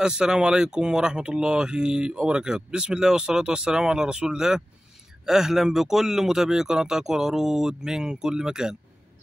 السلام عليكم ورحمة الله وبركاته. بسم الله والصلاة والسلام على رسول الله. أهلا بكل متابعي قناة أقوى العروض من كل مكان.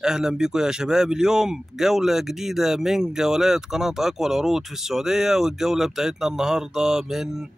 أهلا بكم يا شباب. اليوم جولة جديدة من جولات قناة أقوى العروض في السعودية والجولة بتاعتنا النهاردة من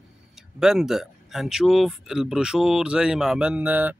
بندا هنشوف البروشور زي ما عملنا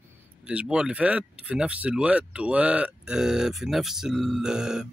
الأسبوع اللي فات في نفس الوقت وفي نفس ال-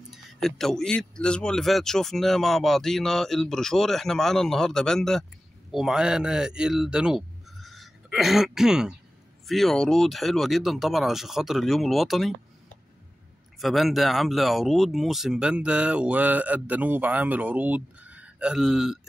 التوقيت الأسبوع اللي فات شفنا مع بعضينا البروشور. إحنا معانا النهاردة بندا ومعانا الدانوب. في عروض حلوة جدا طبعا عشان خاطر اليوم الوطني. فبندا عاملة عروض موسم بندا والدانوب عامل عروض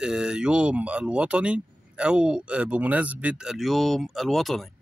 اليوم الوطني أو بمناسبة اليوم الوطني.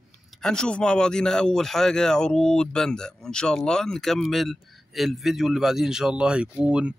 هنشوف مع بعضينا أول حاجة عروض بندا وإن شاء الله نكمل الفيديو اللي بعدين إن شاء الله هيكون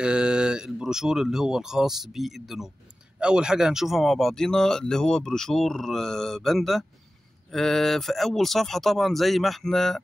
آه، البروشور اللي هو الخاص بالدانوب أول حاجة هنشوفها مع بعضينا اللي هو بروشور آه، بندا آه، في أول صفحة طبعا زي ما إحنا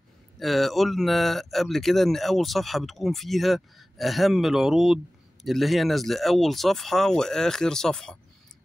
قلنا قبل كده إن أول صفحة بتكون فيها أهم العروض اللي هي نازلة أول صفحة وآخر صفحة.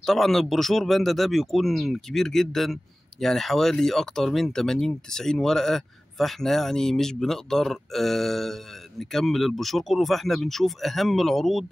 طبعا البروشور باندا ده بيكون كبير جدا يعني حوالي أكتر من 80 90 ورقة فاحنا يعني مش بنقدر آه، نكمل البروشور كله فاحنا بنشوف أهم العروض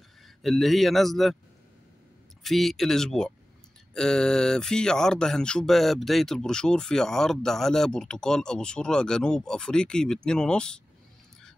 اللي هي نازلة في الأسبوع. آه، في عرض هنشوف بقى بداية البروشور في عرض على برتقال أبو سرة جنوب أفريقي باتنين ونص.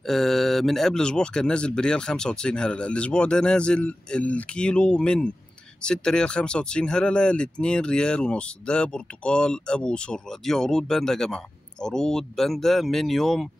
آه، من قبل أسبوع كان نازل بريال خمسة وتسعين هللة. الأسبوع ده نازل الكيلو من ستة ريال خمسة وتسعين هللة لاتنين ريال ونص. ده برتقال أبو سرة. دي عروض باندا يا جماعة. عروض باندا من يوم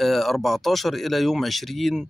أربعتاشر إلى يوم عشرين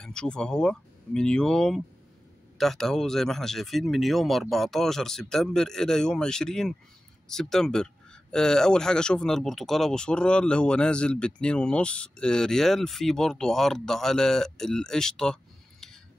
هنشوف أهو من يوم تحت أهو زي ما إحنا شايفين من يوم 14 سبتمبر إلى يوم 20 سبتمبر. آه، أول حاجة شفنا البرتقال أبو سرة اللي هو نازل باتنين ونص آه، ريال. في برضو عرض على القشطة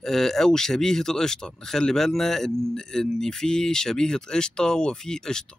آه، أو شبيهة القشطة. نخلي بالنا إن إن في شبيهة قشطة وفي قشطة.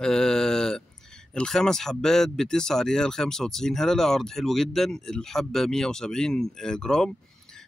آه، الخمس حبات بتسعة ريال خمسة وتسعين. هللة عرض حلو جدا. الحبة مية وسبعين جرام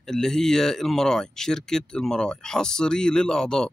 اللي هي المراعي شركة المراعي. حصري للأعضاء.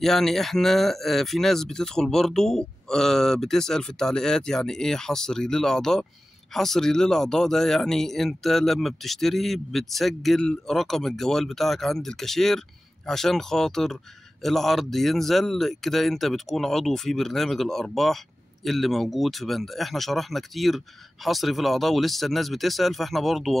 يعني إحنا آه، في ناس بتدخل برضو آه، بتسأل في التعليقات يعني إيه حصري للأعضاء. حصري للأعضاء ده يعني أنت لما بتشتري بتسجل رقم الجوال بتاعك عند الكاشير عشان خاطر العرض ينزل. كده أنت بتكون عضو في برنامج الأرباح. اللي موجود في بندا. إحنا شرحنا كتير حصري في الأعضاء ولسه الناس بتسأل فإحنا برضو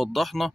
وضحنا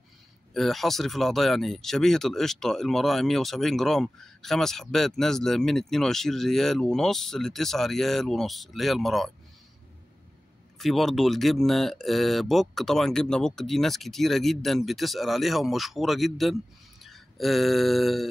آه، حصري في الأعضاء يعني إيه؟ شبيهة القشطة المراعي 170 جرام خمس حبات نازلة من 22 ريال ونص ل 9 ريال ونص اللي هي المراعي. في برضو الجبنة آه، بوك. طبعا جبنة بوك دي ناس كتيرة جدا بتسأل عليها ومشهورة جدا.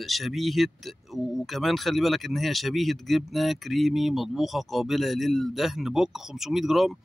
شبيهة وكمان خلي بالك إن هي شبيهة جبنة كريمي مطبوخة قابلة للدهن بوك 500 جرام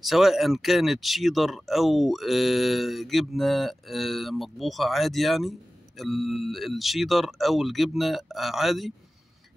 سواء كانت شيدر أو آه، جبنة آه، مطبوخة عادي يعني ال- الشيدر أو الجبنة عادي.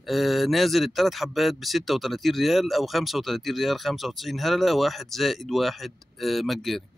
آه، نازل الثلاث حبات ب 36 ريال أو 35 ريال 95 هللة واحد زائد واحد آه، مجاني. آه،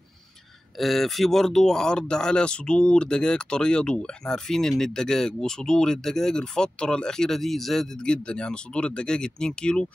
في برضو عرض على صدور دجاج طرية ضو إحنا عارفين إن الدجاج وصدور الدجاج الفترة الأخيرة دي زادت جدا. يعني صدور الدجاج 2 كيلو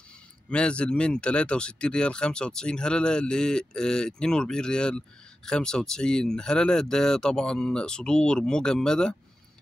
نازل من 63 ريال 95 هللة ل 42 ريال 95 هللة. ده طبعا صدور مجمدة.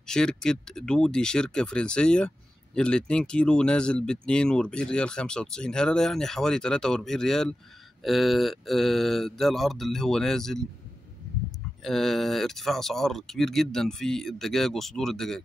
شركة دودي شركة فرنسية. ال 2 كيلو نازل ب 42 ريال 95 هللة. يعني حوالي 43 ريال. آه، آه، ده العرض اللي هو نازل آه، ارتفاع أسعار كبير جدا في الدجاج وصدور الدجاج.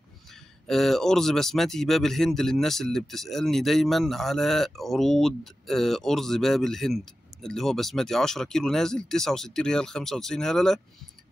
آه، أرز بسمتي باب الهند للناس اللي بتسألني دايما على عروض آه، أرز باب الهند اللي هو بسمتي 10 كيلو نازل 69 ريال 95 هللة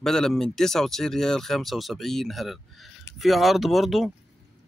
بدلا من 99 ريال 75 هللة. في عرض برضو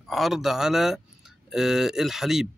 عرض على آه، الحليب.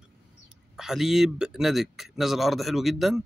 حليب ندك نزل عرض حلو جدا.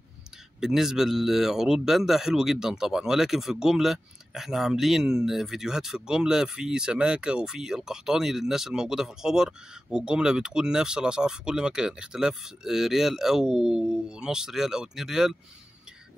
بالنسبة لعروض باندا حلو جدا طبعا ولكن في الجملة إحنا عاملين فيديوهات في الجملة في سماكة وفي القحطاني للناس الموجودة في الخبر والجملة بتكون نفس الأسعار في كل مكان اختلاف آه، ريال أو نص ريال أو اتنين ريال.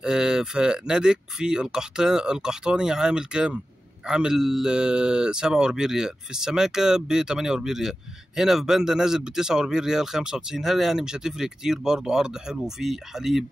آه، فنادك في القحطان القحطاني عامل كام؟ عامل آه، 47 ريال. في السماكة ب 48 ريال. هنا في باندا نازل ب 49 ريال 95 هللة يعني مش هتفرق كتير؟ برضو عرض حلو في حليب.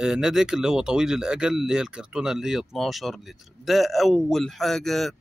آه، نادك اللي هو طويل الأجل اللي هي الكرتونة اللي هي 12 لتر. ده أول حاجة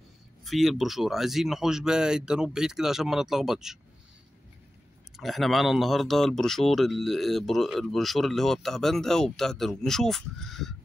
في البروشور. عايزين نحوش بقى الدانوب بعيد كده عشان ما نتلخبطش. إحنا معانا النهارده البروشور ال- البرو- البروشور اللي هو بتاع باندا وبتاع الدانوب نشوف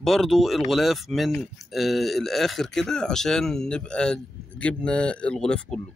برضو الغلاف من آه الآخر كده عشان نبقى جبنا الغلاف كله.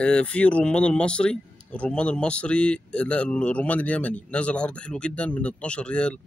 آه في الرمان المصري. الرمان المصري لا الرمان اليمني. نازل عرض حلو جدا من 12 ريال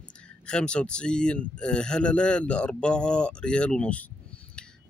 95 آه، هللة ل 4 ريال ونص.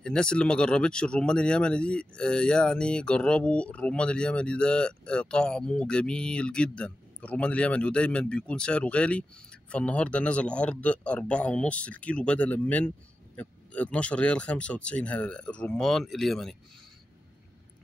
الناس اللي ما جربتش الرمان اليمني دي آه، يعني جربوا الرمان اليمني ده آه، طعمه جميل جدا. الرمان اليمني ودايما بيكون سعره غالي فالنهاردة نزل عرض أربعة ونص الكيلو بدلا من 12 ريال 95 هللة الرمان اليمني.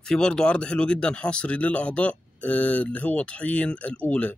في برضو عرض حلو جدا حصري للأعضاء اللي هو طحين الأولى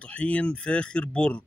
طحين فاخر بر.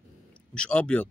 مش أبيض.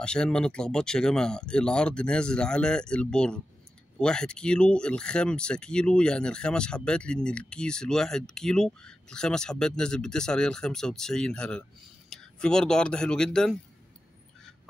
عشان ما نتلخبطش يا جماعة العرض نازل على البر. واحد كيلو الخمسة كيلو يعني الخمس حبات لأن الكيس الواحد كيلو الخمس حبات نازل بتسعة ريال خمسة وتسعين هللة في برضو عرض حلو جدا.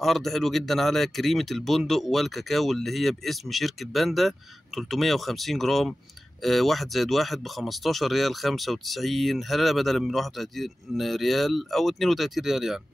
عرض حلو جدا على كريمة البندق والكاكاو اللي هي باسم شركة باندا. 350 جرام آه، واحد زائد واحد بخمستاشر ريال خمسة وتسعين هللة بدلا من واحد وتلاتين ريال أو اتنين وتلاتين ريال يعني.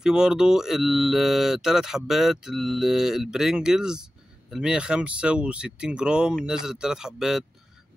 في برضو التلات حبات ال- ال Pringles المية خمسة وستين جرام نزل التلات حبات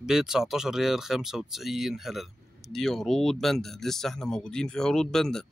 بتسعتاشر ريال خمسة وتسعين هللة دي عروض باندا لسه إحنا موجودين في عروض باندا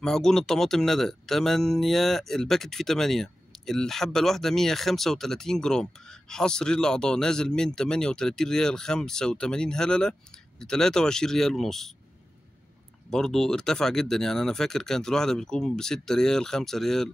معجون الطماطم ندى تمانية الباكت فيه تمانية. الحبة الواحدة مية خمسة وتلاتين جرام. حصري الأعضاء نازل من تمانية وتلاتين ريال خمسة وتمانين هللة لتلاتة وعشرين ريال ونص. برضو ارتفع جدا. يعني أنا فاكر كانت الواحدة بتكون بستة ريال خمسة ريال.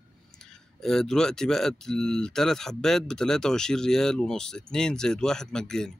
آه، دلوقتي بقت التلات حبات بتلاتة وعشرين ريال ونص. اتنين زائد واحد مجاني.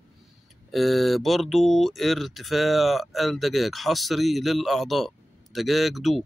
آه، برضو ارتفاع الدجاج حصري للأعضاء. دجاج Doux.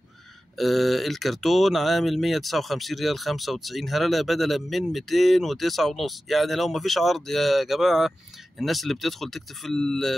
الكرتون عامل 159 ريال 95 هللة بدلا من 209 ونص. يعني لو مفيش عرض يا جماعة الناس اللي بتدخل تكتب في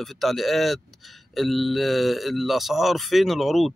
في التعليقات ال- الأسعار فين العروض؟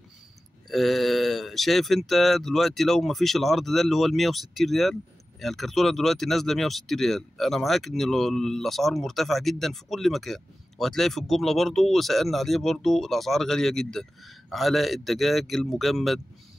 آه، شايف انت دلوقتي لو مفيش العرض ده اللي هو ال 160 ريال؟ يعني الكرتونة دلوقتي نازلة 160 ريال. أنا معاك إن ال- الأسعار مرتفعة جدا في كل مكان. وهتلاقي في الجملة برضو سألنا عليه برضو الأسعار غالية جدا. على الدجاج المجمد. آه،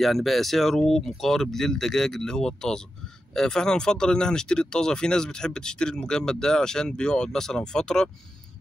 يعني بقى سعره مقارب للدجاج اللي هو الطازة. آه، فاحنا نفضل إن إحنا نشتري الطازة. في ناس بتحب تشتري المجمد ده عشان بيقعد مثلا فترة.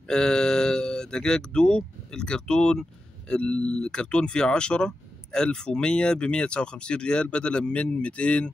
آه، دجاج دو الكرتون الكرتون فيه عشرة ألف ومية بمية تسعة وخمسين ريال بدلا من ميتين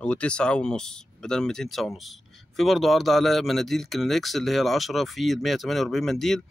وتسعة ونص بدلا من ميتين تسعة ونص. في برضو عرض على مناديل كلينكس اللي هي العشرة في المية تمانية وأربعين منديل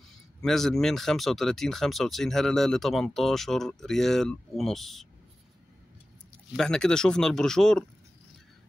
نازل من خمسة وتلاتين خمسة وتسعين هللة لتمنتاشر ريال ونص. يبقى إحنا كده شفنا البروشور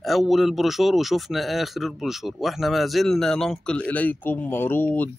أول البروشور وشفنا آخر البروشور. وإحنا ما زلنا ننقل إليكم عروض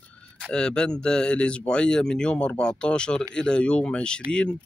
آه، باندا الأسبوعية من يوم 14 إلى يوم 20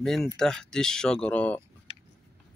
من تحت الشجرة.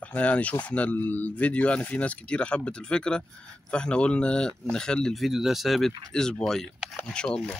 إحنا يعني شفنا الفيديو يعني في ناس كتيرة حبت الفكرة فإحنا قلنا نخلي الفيديو ده ثابت اسبوعيا إن شاء الله.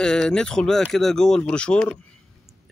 آه ندخل بقى كده جوه البروشور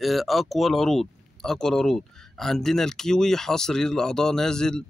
آه أقوى العروض أقوى العروض. عندنا الكيوي حصري للأعضاء نازل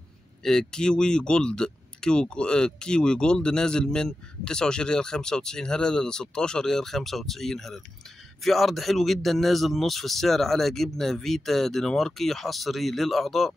آه، كيوي gold. كيوي آه، كيوي gold نازل من 29 ريال 95 هلله ل 16 ريال 95 هلله في عرض حلو جدا نازل نصف السعر على جبنة فيتا دنماركي حصري للأعضاء.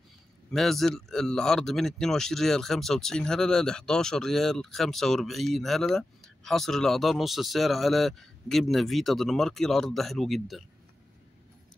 نازل العرض من 22 ريال 95 هلله ل 11 ريال 45 هلله حصر الاعضاء نص السعر على جبنة فيتا دنماركي. العرض ده حلو جدا.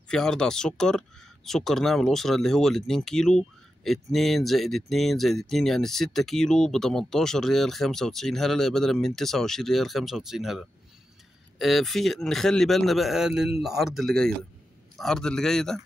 في عرض على السكر سكر ناعم الأسرة اللي هو الاتنين كيلو اتنين زائد اتنين زائد اتنين يعني الستة كيلو بتمنتاشر ريال خمسة وتسعين هللة بدلا من تسعة وعشرين ريال خمسة وتسعين هللة آه، في نخلي بالنا بقى للعرض اللي جاي ده. العرض اللي جاي ده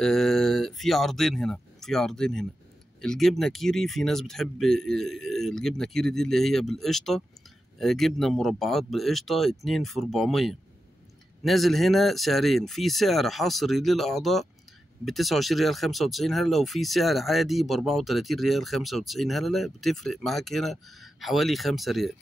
آه، في عرضين هنا في عرضين هنا. الجبنة Kiri في ناس بتحب آه، آه، الجبنة Kiri دي اللي هي بالقشطة آه، جبنة مربعات بالقشطة اتنين في 400 نازل هنا سعرين في سعر حصري للأعضاء ب 29 ريال 95 هلله وفي سعر عادي ب 34 ريال 95 هلله بتفرق معاك هنا حوالي 5 ريال.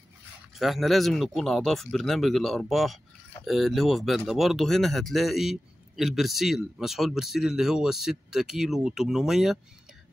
فإحنا لازم نكون أعضاء في برنامج الأرباح آه، اللي هو في باندا. برضه هنا هتلاقي البرسيل مسحول البرسيل اللي هو 6 كيلو و800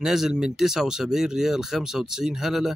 نازل من 79 ريال 95 هلله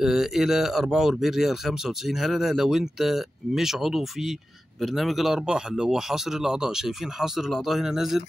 آه، إلى 44 ريال 95 هلله لو أنت مش عضو في برنامج الأرباح اللي هو حصر الأعضاء. شايفين حصر الأعضاء هنا نازل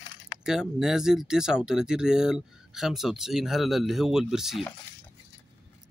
كام نازل 39 ريال 95 هللة اللي هو ال Persil.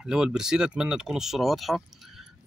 اللي هو ال Persil أتمنى تكون الصورة واضحة.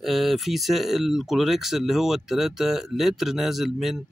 آه، في سائل Clorox اللي هو التلاتة لتر نازل من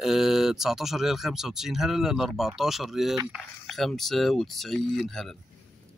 آه، 19 ريال 95 هللة ل 14 ريال 95 هللة.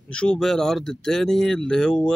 نشوف بقى العرض التاني اللي هو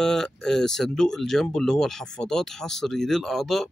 آه، صندوق الجامبو اللي هو الحفاضات حصري للأعضاء.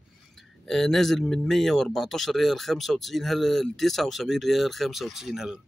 نازل من 114 ريال 95 هلله ل 79 ريال 95 هلله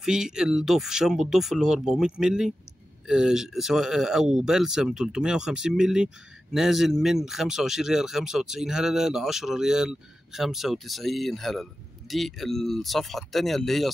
في الضف شامبو الضف اللي هو 400 ملي آه، سواء أو بلسم 350 ملي نازل من 25 ريال 95 هلله ل 10 ريال 95 هلله دي الصفحة الثانية اللي هي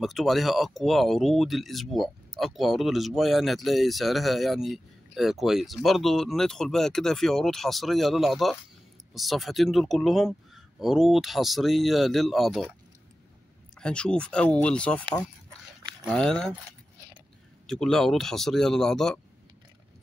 مكتوب عليها أقوى عروض الأسبوع. أقوى عروض الأسبوع يعني هتلاقي سعرها يعني آه، كويس. برضو ندخل بقى كده في عروض حصرية للأعضاء. الصفحتين دول كلهم عروض حصرية للأعضاء. هنشوف أول صفحة معانا. دي كلها عروض حصرية للأعضاء.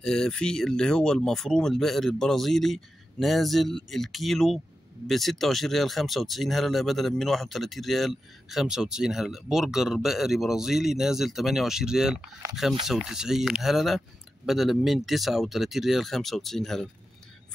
آه، في اللي هو المفروم البقري البرازيلي نازل الكيلو ب 26 ريال 95 هللة بدلا من 31 ريال 95 هللة. برجر بقري برازيلي نازل 28 ريال 95 هللة بدلا من 39 ريال 95 هللة.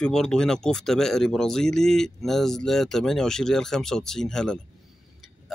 في برضه هنا كفتة بقري برازيلي نازلة 28 ريال 95 هللة.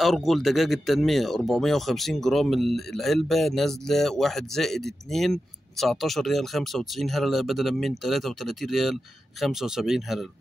أرجل دجاج التنمية 450 جرام العلبة نازلة واحد زائد اتنين 19 ريال 95 هللة بدلا من 33 ريال 75 هللة.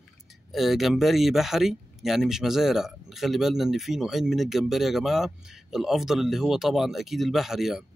آه، جمبري بحري يعني مش مزارع. نخلي بالنا إن في نوعين من الجمبري يا جماعة. الأفضل اللي هو طبعا أكيد البحري يعني.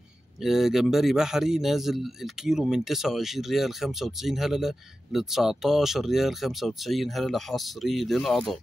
جمبري بحري نازل الكيلو من 29 ريال 95 هللة ل 19 ريال 95 هللة حصري للأعضاء.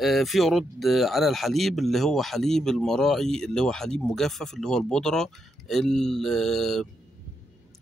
آه، في عروض آه، على الحليب اللي هو حليب المراعي اللي هو حليب مجفف اللي هو البودرة ال- آه،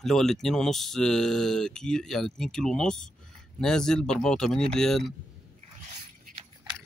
اللي هو الاتنين ونص آه، كيلو يعني اتنين كيلو ونص نازل بأربعة وتمانين ريال.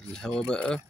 الهوا بقى. آه،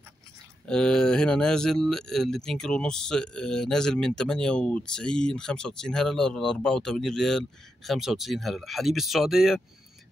هنا نازل الاتنين كيلو ونص آه، نازل من تمانية وتسعين خمسة وتسعين هللة لأربعة وتمانين ريال خمسة وتسعين هللة حليب السعودية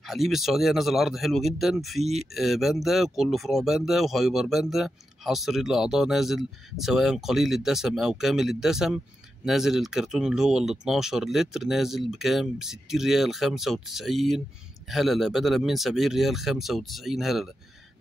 حليب السعودية نزل عرض حلو جدا في آه، باندا كل فروع باندا وهايبر باندا. حصري الأعضاء نازل سواء قليل الدسم أو كامل الدسم. نازل الكرتون اللي هو ال 12 لتر نازل بكام؟ 60 ريال 95 هللة بدلا من 70 ريال 95 هللة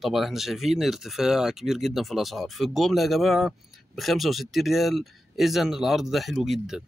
طبعا إحنا شايفين ارتفاع كبير جدا في الأسعار. في الجملة يا جماعة ب 65 ريال إذا العرض ده حلو جدا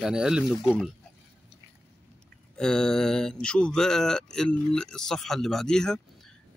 يعني أقل من الجملة. آه نشوف بقى ال- الصفحة اللي بعديها.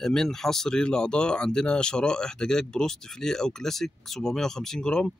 من حصري الأعضاء عندنا شرائح دجاج بروست fillet أو كلاسيك 750 جرام.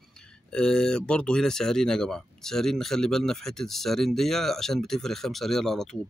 آه برضه هنا سعرين يا جماعة. سعرين نخلي بالنا في حتة السعرين دي عشان بتفرق خمسة ريال على طول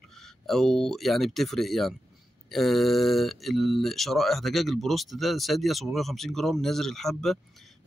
أو يعني بتفرق يعني. آه الشرائح دجاج البروست ده Sadia 750 جرام نازل الحبة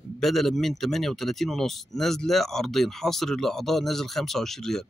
بدلا من 38 ونص نازلة عرضين حصري الأعضاء نازل 25 ريال.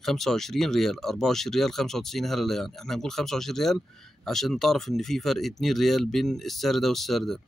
25 ريال 24 ريال 95 هللة يعني. إحنا هنقول 25 ريال عشان تعرف إن في فرق 2 ريال بين السعر ده والسعر ده.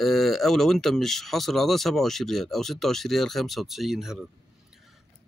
آه، أو لو أنت مش حصري الأعضاء 27 ريال أو 26 ريال 95 هللة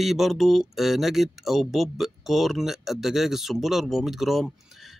في برضو آه، nugget أو بوب كورن الدجاج السنبلة 400 جرام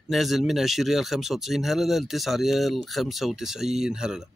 نازل من 20 ريال 95 هللة ل 9 ريال 95 هللة.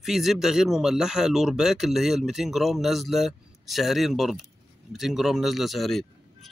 في زبدة غير مملحة Lurpak اللي هي ال 200 جرام نازلة سعرين برضو 200 جرام نازلة سعرين.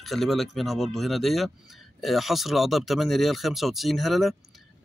خلي بالك منها برضو هنا دي آه، حصري الأعضاء ب 8 ريال 95 هللة.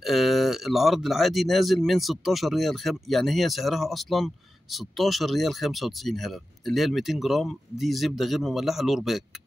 آه، العرض العادي نازل من 16 ريال خم... يعني هي سعرها أصلا 16 ريال 95 هللة اللي هي ال 200 جرام دي زبدة غير مملحة Lurpak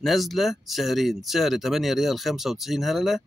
نازلة سعرين سعر 8 ريال 95 هللة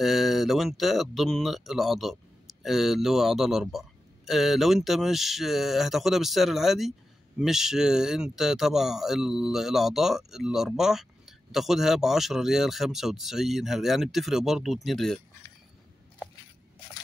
آه، لو انت ضمن الأعضاء آه، اللي هو أعضاء الأربعة. آه، لو انت مش آه، هتاخدها بالسعر العادي مش آه، انت تبع ال- الأعضاء الأرباح تاخدها ب 10 ريال 95 هللة يعني بتفرق برضو 2 ريال.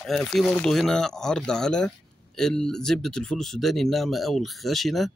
آه، في برضو هنا عرض على ال- زبدة الفول السوداني الناعمة أو الخشنة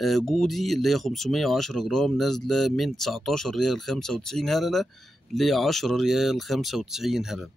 آه، Goody اللي هي 510 جرام نازلة من 19 ريال 95 هللة ل 10 ريال 95 هللة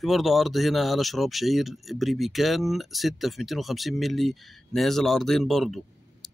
في برضه عرض هنا على شراب شعير Barbican 6 في 250 ملي نازل عرضين برضه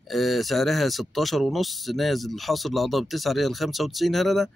آه، سعرها 16 ونص نازل حصري الأعضاء ب 9 ريال 95 هللة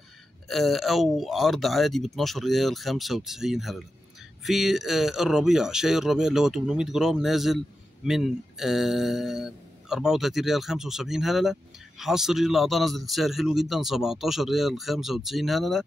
آه، أو عرض عادي ب 12 ريال 95 هللة في آه، الربيع. شاي الربيع اللي هو 800 جرام نازل من آه، 34 ريال 75 هللة. حصري الأعضاء نزل السعر حلو جدا 17 ريال 95 هللة.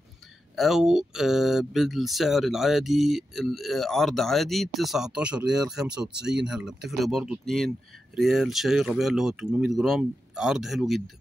أو آه، بالسعر العادي ال- آه، عرض عادي 19 ريال 95 هللة. بتفرق برضو 2 ريال شاي الربيع اللي هو 800 جرام عرض حلو جدا.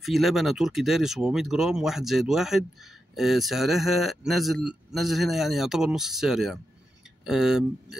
في لبنة تركي داري 700 جرام واحد زائد واحد آه، سعرها نازل نازل هنا يعني يعتبر نص السعر يعني.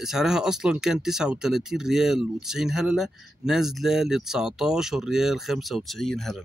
سعرها أصلا كان 39 ريال و90 هللة نازلة ل 19 ريال 95 هللة.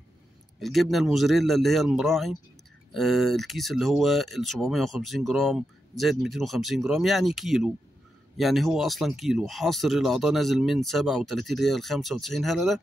الجبنة الموزاريلا اللي هي المراعي آه، الكيس اللي هو ال 750 جرام زائد 250 جرام يعني كيلو. يعني هو أصلا كيلو. حصري للأعضاء نازل من 37 ريال 95 هللة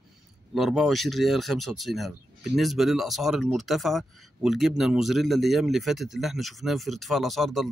ل 24 ريال 95 هللة. بالنسبة للأسعار المرتفعة والجبنة الموزاريلا الأيام اللي فاتت اللي إحنا شفناها في ارتفاع الأسعار ده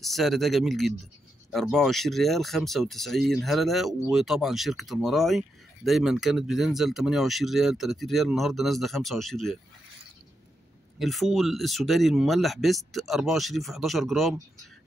السعر ده جميل جدا. 24 ريال 95 هللة. وطبعا شركة المراعي دايما كانت بتنزل 28 ريال 30 ريال. النهارده نازلة 25 ريال. الفول السوداني المملح Best 24 في 11 جرام.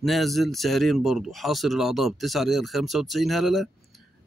نازل سعرين برضو. حصري للأعضاء ب 9 ريال 95 هللة.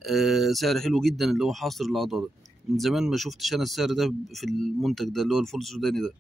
آه سعر حلو جدا اللي هو حصري للأعضاء ده. من زمان ما شفتش أنا السعر ده في المنتج ده اللي هو الفول السوداني ده.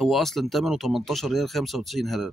هو أصلا ثمنه 18 ريال 95 هلله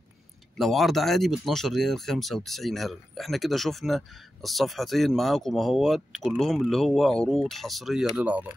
لو عرض عادي ب 12 ريال 95 هلله إحنا كده شفنا الصفحتين معاكم أهوت كلهم اللي هو عروض حصرية للأعضاء.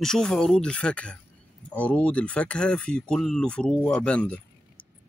نشوف عروض الفاكهة. عروض الفاكهة في كل فروع باندا.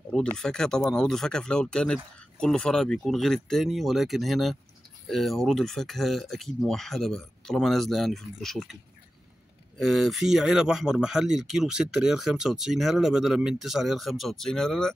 عروض الفاكهة طبعا عروض الفاكهة في الأول كانت كل فرع بيكون غير التاني ولكن هنا آه، عروض الفاكهة أكيد موحدة بقى. طالما نازلة يعني في البروشور كده. آه، في علب أحمر محلي الكيلو ب 6 ريال 95 هلله بدلا من 9 ريال 95 هلله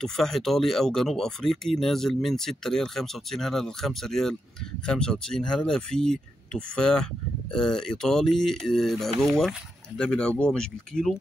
تفاح إيطالي أو جنوب أفريقي نازل من 6 ريال 95 هلله ل 5 ريال 95 هلله في تفاح آه، إيطالي آه، العبوة. ده بالعبوة مش بالكيلو.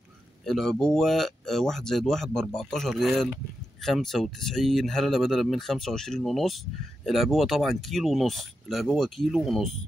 العبوة آه، واحد زائد واحد ب 14 ريال 95 هلله بدلا من 25 ونص. العبوة طبعا كيلو ونص. العبوة كيلو ونص.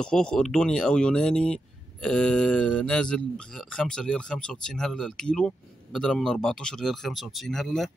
خوخ أردني أو يوناني آه، نازل 5 ريال 95 هلله الكيلو بدلا من 14 ريال 95 هلله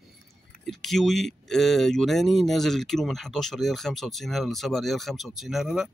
الكيوي آه، يوناني نازل الكيلو من 11 ريال 95 هلله ل 7 ريال 95 هلله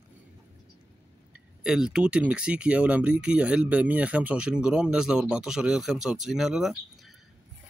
التوت المكسيكي أو الأمريكي علبة 125 جرام نازلة ب 14 ريال 95 هلله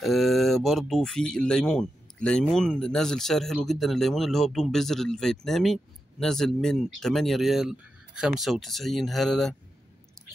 آه، برضو في الليمون. ليمون نازل سعر حلو جدا الليمون اللي هو بدون بذر الفيتنامي نازل من 8 ريال 95 هللة.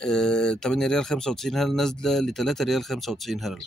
آه، 8 ريال 95 هللة نازلة ل 3 ريال 95 هللة.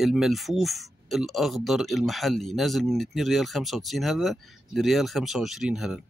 الملفوف الأخضر المحلي نازل من 2 ريال 95 هللة لريال 25 هللة.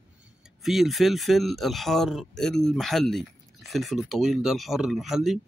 في الفلفل الحار المحلي الفلفل الطويل ده الحار المحلي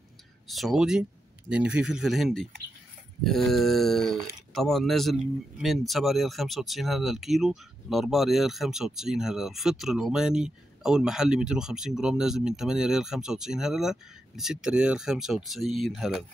السعودي لأن في فلفل هندي. آه، طبعا نازل من 7 ريال 95 هللة الكيلو ل 4 ريال 95 هللة. الفطر العماني أو المحلي 250 جرام نازل من 8 ريال 95 هللة ل 6 ريال 95 هللة.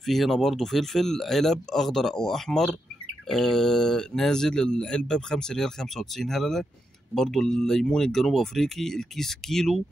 في هنا برضو فلفل علب أخضر أو أحمر آه نازل العلبة ب 5 ريال 95 هللة. برضو الليمون الجنوب أفريقي الكيس كيلو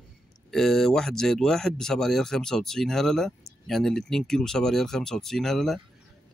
آه واحد زائد واحد ب 7 ريال 95 هللة. يعني الاتنين كيلو ب 7 ريال 95 هللة.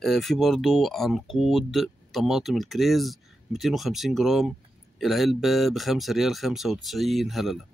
آه في برضو عنقود طماطم الكريز 250 جرام العلبة بخمسة ريال خمسة وتسعين هللة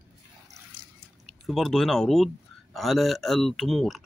في برضو هنا عروض على التمور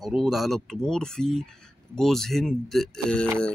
عروض على التمور في جوز هند آه،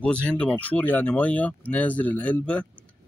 جوز هند مبشور يعني مية نازل العلبة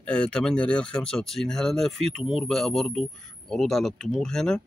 آه، 8 ريال 95 هللة في تمور بقى برضو عروض على التمور هنا.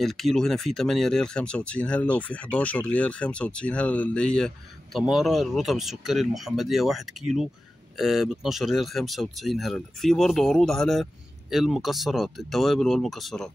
الكيلو هنا فيه 8 ريال 95 هللة وفي 11 ريال 95 هللة اللي هي تمارة الرطب السكري المحمدية واحد كيلو ب 12 ريال 95 هللة في برضو عروض على المكسرات التوابل والمكسرات.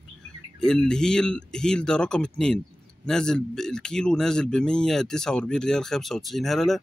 الهيل هيل ده رقم اتنين. نازل ب- الكيلو نازل ب 149 ريال 95 هللة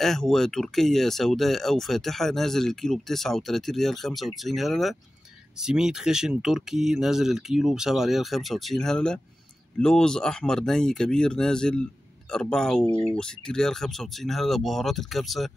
قهوة تركية سوداء أو فاتحة نازل الكيلو ب 39 ريال 95 هللة سميد خشن تركي نازل الكيلو بسبعة ريال خمسة وتسعين هللة لوز أحمر ني كبير نازل أربعة وستين ريال خمسة وتسعين هللة بهارات الكبسة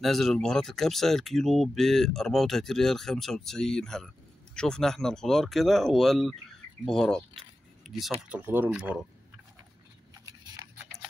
نازل البهارات الكبسة الكيلو بأربعة وتلاتين ريال خمسة وتسعين هللة شفنا إحنا الخضار كده والبهارات. دي صفحة الخضار والبهارات.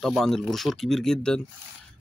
طبعا البروشور كبير جدا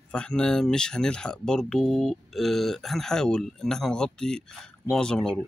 فاحنا مش هنلحق برضو آه هنحاول إن إحنا نغطي معظم العروض.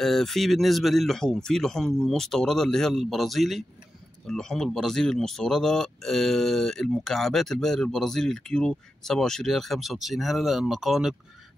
آه في بالنسبة للحوم في لحوم مستوردة اللي هي البرازيلي. اللحوم البرازيلي المستوردة آه المكعبات البقري البرازيلي الكيلو سبعة وعشرين ريال خمسة وتسعين هللة النقانق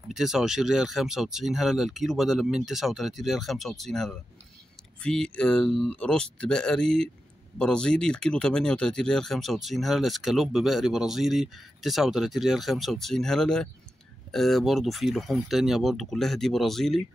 بتسعة وعشرين ريال خمسة وتسعين هللة الكيلو بدلا من تسعة وتلاتين ريال خمسة وتسعين هللة في ال roast بقري برازيلي الكيلو تمانية وتلاتين ريال خمسة وتسعين هللة سكالوب بقري برازيلي تسعة وتلاتين ريال خمسة وتسعين هللة آه برضو في لحوم تانية برضو كلها دي برازيلي.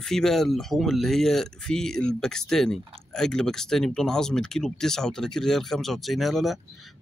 في بقى اللحوم اللي هي في الباكستاني عجل باكستاني بدون عظم الكيلو بتسعة وتلاتين ريال خمسة وتسعين هللة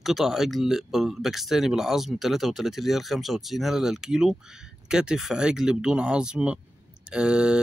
قطع عجل باكستاني بالعظم تلاتة وتلاتين ريال خمسة وتسعين هللة الكيلو. كتف عجل بدون عظم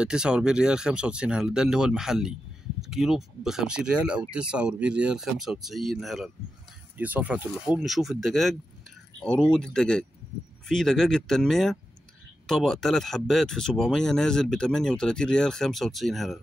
تسعة وأربعين ريال خمسة وتسعين هللة ده اللي هو المحلي. الكيلو بخمسين ريال أو تسعة وأربعين ريال خمسة وتسعين هللة دي صفحة اللحوم نشوف الدجاج عروض الدجاج. في دجاج التنمية طبق تلات حبات في سبعمية نازل بتمانية وتلاتين ريال خمسة وتسعين هللة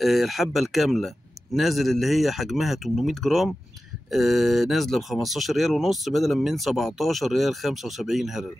أه الحبة الكاملة نازل اللي هي حجمها 800 جرام أه نازلة بخمستاشر ريال ونص بدلا من سبعتاشر ريال خمسة وسبعين هللة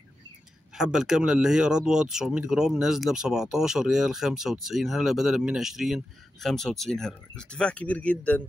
الحبة الكاملة اللي هي رضوى 900 جرام نازلة بسبعتاشر ريال خمسة وتسعين هللة بدلا من عشرين خمسة وتسعين هللة ارتفاع كبير جدا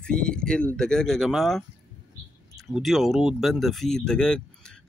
في الدجاج يا جماعة ودي عروض باندا في الدجاج.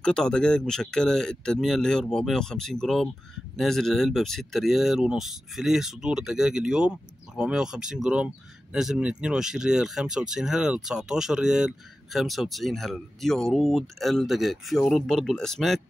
قطع دجاج مشكلة التنمية اللي هي 450 جرام نازل العلبة بستة ريال ونص. فيليه صدور دجاج اليوم 450 جرام نازل من 22 ريال 95 هللة ل 19 ريال 95 هللة دي عروض الدجاج. في عروض برضو الأسماك.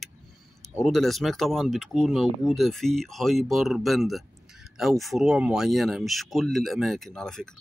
عروض الأسماك طبعا بتكون موجودة في هايبر باندا أو فروع معينة مش كل الأماكن على فكرة.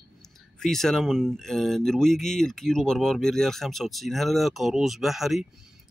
في سلمون نرويجي الكيلو بأربعة وأربعين ريال خمسة وتسعين هللة قاروص بحري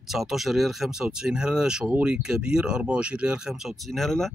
تسعتاشر ريال خمسة وتسعين هللة شعوري كبير أربعة وعشرين ريال خمسة وتسعين هللة.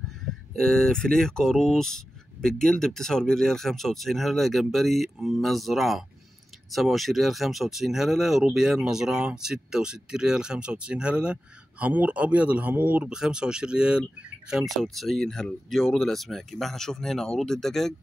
فيليه قاروص بالجلد بتسعة وأربعين ريال خمسة وتسعين هللة جمبري مزرعة سبعة وعشرين ريال خمسة وتسعين هللة روبيان مزرعة ستة وستين ريال خمسة وتسعين هللة هامور أبيض الهامور بخمسة وعشرين ريال خمسة وتسعين هللة. دي عروض الأسماك. يبقى إحنا شفنا هنا عروض الدجاج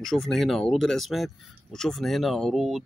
وشفنا هنا عروض الأسماك وشفنا هنا عروض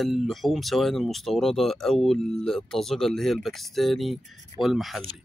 اللحوم سواء المستوردة أو الطازجة اللي هي الباكستاني والمحلي.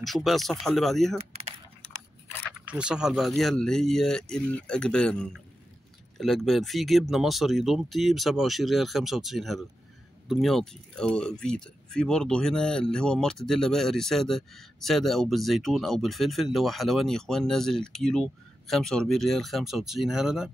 هنشوف بقى الصفحة اللي بعديها. نشوف الصفحة اللي بعديها اللي هي الأجبان. الأجبان. في جبنة مصري دومتي بسبعة وعشرين ريال خمسة وتسعين هللة دمياطي أو فيتا. في برضه هنا اللي هو مارتديلا بقري سادة سادة أو بالزيتون أو بالفلفل اللي هو حلواني إخوان نازل الكيلو خمسة وأربعين ريال خمسة وتسعين هللة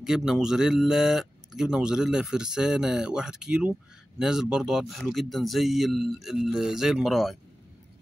جبنة موزاريلا جبنة موزاريلا فرسانة واحد كيلو نازل برضه عرض حلو جدا زي ال ال زي المراعي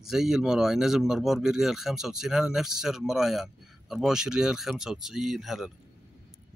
زي المراعي نازل من أربعة وأربعين ريال خمسة وتسعين هللة نفس سعر المراعي يعني أربعة وعشرين ريال خمسة وتسعين هللة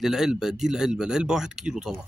للعلبة دي العلبة العلبة واحد كيلو طبعا.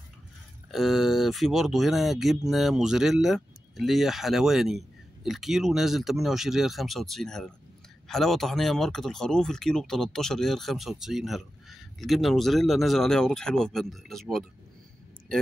آه في برضه هنا جبنة موزاريلا اللي هي حلواني الكيلو نازل تمانية وعشرين ريال خمسة وتسعين هللة حلاوة طحنية ماركة الخروف الكيلو بتلاتاشر ريال خمسة وتسعين هللة الجبنة الموزاريلا نازل عليها عروض حلوة في باندا الأسبوع ده.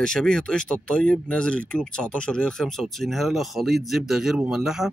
شبيهة قشطة الطيب نازل الكيلو بتسعتاشر ريال خمسة وتسعين هللة خليط زبدة غير مملحة.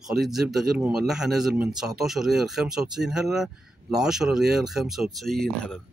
خليط زبدة غير مملحة نازل من تسعتاشر ريال خمسة وتسعين هللة لعشرة ريال خمسة وتسعين هللة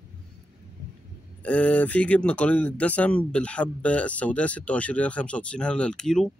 آه في جبنة قليل الدسم بالحبة السوداء ستة وعشرين ريال خمسة وتسعين هللة الكيلو.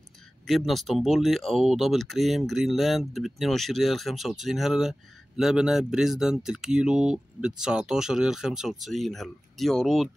جبنة اسطنبولي أو double cream Greenland باتنين وعشرين ريال خمسة وتسعين هللة لبنة President الكيلو بتسعتاشر ريال خمسة وتسعين هللة دي عروض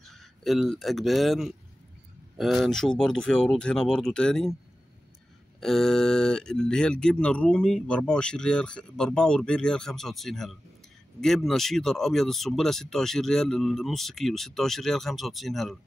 الأجبان. آه نشوف برضو في عروض هنا برضو تاني. آه اللي هي الجبنة الرومي بأربعة وعشرين ريال بأربعة وأربعين ريال خمسة وتسعين هللة جبنة شيدر أبيض السنبلة ستة وعشرين ريال النص كيلو ستة وعشرين ريال خمسة وتسعين هللة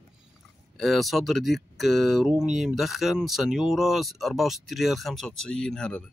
آه صدر ديك آه رومي مدخن سنيورة أربعة وستين ريال خمسة وتسعين هللة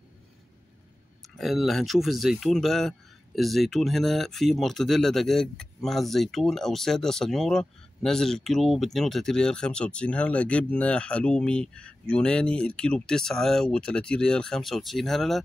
اللي هنشوف الزيتون بقى الزيتون هنا في مرتديلا دجاج مع الزيتون أو سادة سنيورة نازل الكيلو باتنين وتلاتين ريال خمسة وتسعين هللة جبنة حلومي يوناني الكيلو بتسعة وتلاتين ريال خمسة وتسعين هللة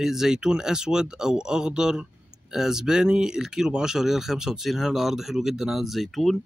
زيتون أسود أو أخضر أسباني الكيلو بعشرة ريال خمسة وتسعين هللة عرض حلو جدا على الزيتون.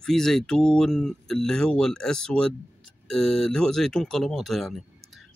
في زيتون اللي هو الأسود آه، اللي هو زيتون قلماطة يعني.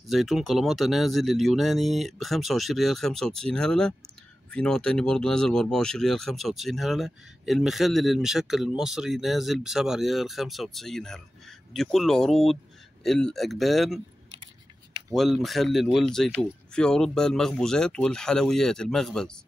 زيتون قلماطة نازل اليوناني بخمسة وعشرين ريال خمسة وتسعين هللة في نوع تاني برضو نازل بأربعة وعشرين ريال خمسة وتسعين هللة المخلل المشكل المصري نازل بسبعة ريال خمسة وتسعين هللة دي كل عروض الأجبان والمخلل والزيتون. في عروض بقى المخبوزات والحلويات المخبز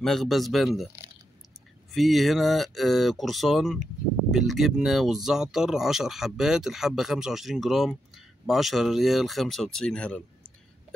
مخبز باندا. في هنا آه، قرصان بالجبنة والزعتر عشر حبات الحبة خمسة وعشرين جرام بعشرة ريال خمسة وتسعين هلل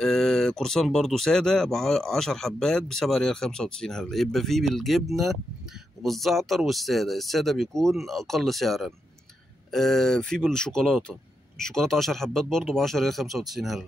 آه، قرصان برضو سادة بعشر حبات بسبعة ريال خمسة وتسعين هلل يبقى فيه بالجبنة وبالزعتر والسادة. السادة بيكون أقل سعرا. آه، في بالشوكولاتة. الشوكولاتة عشر حبات برضو بعشرة ريال خمسة وتسعين هلل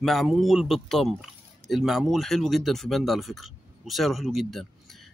معمول بالتمر. المعمول حلو جدا في بنده على فكرة وسعره حلو جدا.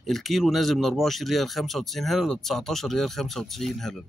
الكيلو نازل من 24 ريال 95 هلل ل 19 ريال 95 هلل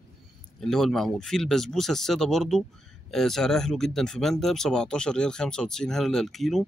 اللي هو المعمول. في البسبوسة السادة برضو سعرها حلو جدا في باندا ب 17 ريال 95 هلل الكيلو.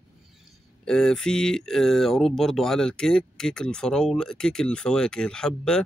آه، في آه، عروض برضو على الكيك كيك الفراولة كيك الفواكه الحبة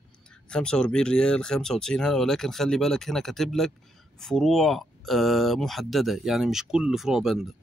45 ريال 95 هلل ولكن خلي بالك هنا كاتب لك فروع آه، محددة يعني مش كل فروع باندا.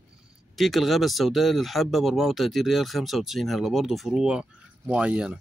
كيك الغابة السوداء للحبة ب 34 ريال 95 هلل برضو فروع معينة.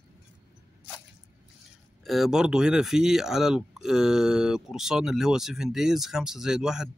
آه، برضو هنا في على القرصان اللي هو 7 دايز خمسة زائد واحد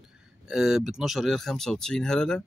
ب 12 ريال 95 هللة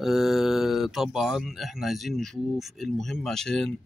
آه، طبعا إحنا عايزين نشوف المهم عشان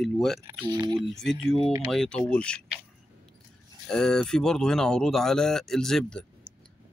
الوقت والفيديو ما يطولش. آه، في برضو هنا عروض على الزبدة.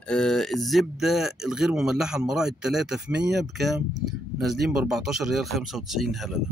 آه، الزبدة الغير مملحة المراعي التلاتة في مية بكام؟ نازلين بأربعتاشر ريال خمسة وتسعين هللة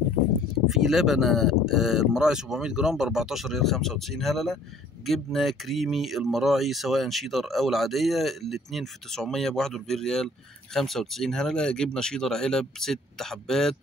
في لبنة آه، المراعي 700 جرام بأربعتاشر ريال خمسة وتسعين هللة. جبنة كريمي المراعي سواء شيدر أو العادية الاتنين في تسعمية بواحد وأربعين ريال خمسة وتسعين هللة. جبنة شيدر علب ست حبات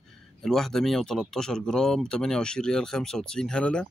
مية وتلاتاشر جرام بتمانية وعشرين ريال خمسة وتسعين هللة.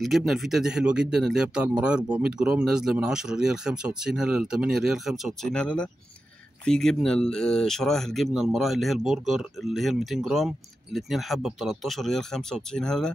الجبنة الفيتا دي حلوة جدا اللي هي بتاع المراعي 400 جرام نازلة من 10 ريال 95 هللة ل 8 ريال 95 هللة. في جبنة ال- آه، شرائح الجبنة المراعي اللي هي البرجر اللي هي ال 200 جرام الاتنين حبة ب 13 ريال 95 هللة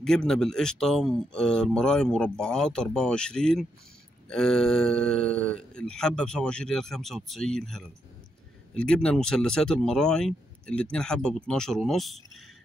جبنة بالقشطة م- آه، المراعي مربعات 24 آه، الحبة ب 27 ريال 95 هللة الجبنة المثلثات المراعي الاتنين حبة ب 12 ونص.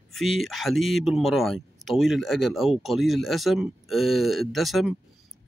في حليب المراعي طويل الأجل أو قليل الأسم آه، الدسم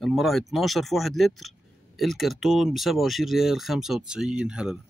المراعي 12 في واحد لتر. الكرتون ب 27 ريال 95 هللة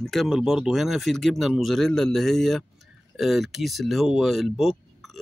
نكمل برضو هنا في الجبنة الموزاريلا اللي هي آه، الكيس اللي هو البوك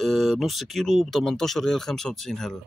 آه، نص كيلو ب 18 ريال 95 هللة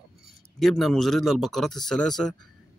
جبنة الموزاريلا البقرات الثلاثة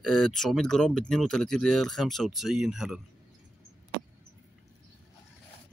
آه، 900 جرام ب 32 ريال 95 هللة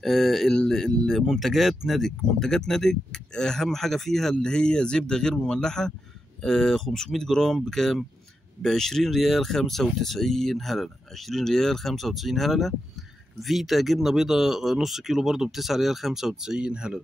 آه، ال- المنتجات نادك. منتجات نادك أهم حاجة فيها اللي هي زبدة غير مملحة آه، 500 جرام بكام؟ ب 20 ريال 95 هللة. 20 ريال 95 هللة. فيتا جبنة بيضة نص كيلو برضو ب 9 ريال 95 هللة.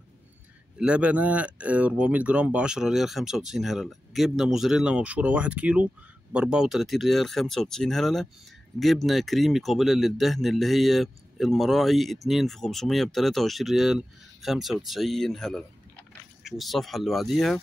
لبنة آه، 400 جرام ب 10 ريال 95 هللة. جبنة موزاريلا مبشورة 1 كيلو ب 34 ريال 95 هللة. جبنة كريمي قابلة للدهن اللي هي المراعي اتنين في خمسمية بتلاتة وعشرين ريال خمسة وتسعين هللة. شوف الصفحة اللي بعديها.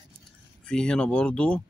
في هنا برضو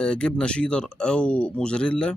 جبنة شيدر أو موزاريلا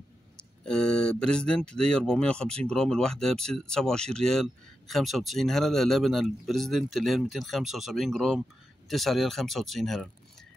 آه، بريزيدنت دي 450 جرام الواحدة بسبعة وعشرين ريال خمسة وتسعين هللة لبنة البريزيدنت اللي هي 275 جرام تسعة ريال خمسة وتسعين هللة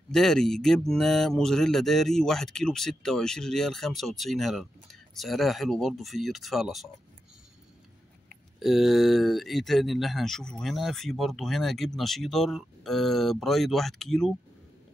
داري جبنة موزاريلا داري واحد كيلو بستة وعشرين ريال خمسة وتسعين هللة سعرها حلو برضو في ارتفاع الأسعار. آه، إيه تاني اللي إحنا هنشوفه هنا؟ في برضو هنا جبنة شيدر آه، برايد واحد كيلو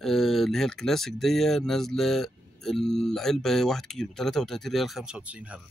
اللي هي الكلاسيك دي نازلة العلبة واحد كيلو تلاتة وتلاتين ريال خمسة وتسعين هلل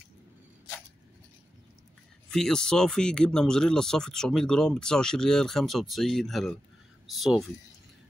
في الصافي جبنة موزاريلا الصافي 900 جرام بتسعة وعشرين ريال خمسة وتسعين هلل الصافي.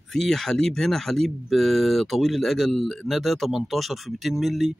في حليب هنا حليب آه، طويل الأجل ندى 18 في 200 ملي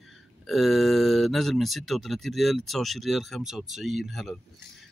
آه، نازل من 36 ريال ل 29 ريال 95 هلل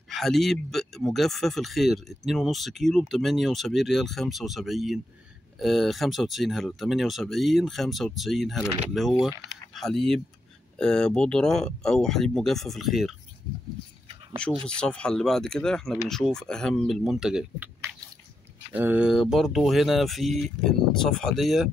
حليب مجفف الخير اتنين ونص كيلو بتمانية وسبعين ريال خمسة وسبعين خمسة وتسعين هلل تمانية وسبعين خمسة وتسعين هلل اللي هو حليب آه، بودرة أو حليب مجفف الخير. نشوف الصفحة اللي بعد كده إحنا بنشوف أهم المنتجات. آه برضو هنا في الصفحة دي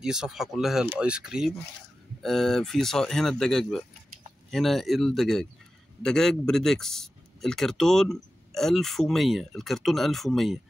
دي صفحة كلها الآيس كريم. آه في. هنا الدجاج بقى. هنا الدجاج. دجاج برديكس. الكرتون ألف ومية. الكرتون ألف ومية.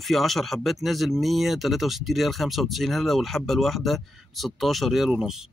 في عشر حبات نازل مية تلاتة وستين ريال خمسة وتسعين هللة والحبة الواحدة ستاشر ريال ونص.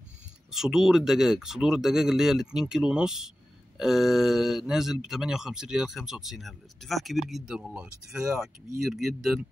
صدور الدجاج صدور الدجاج اللي هي الاتنين كيلو ونص آه نازل بتمانية وخمسين ريال خمسة وتسعين هللة ارتفاع كبير جدا والله ارتفاع كبير جدا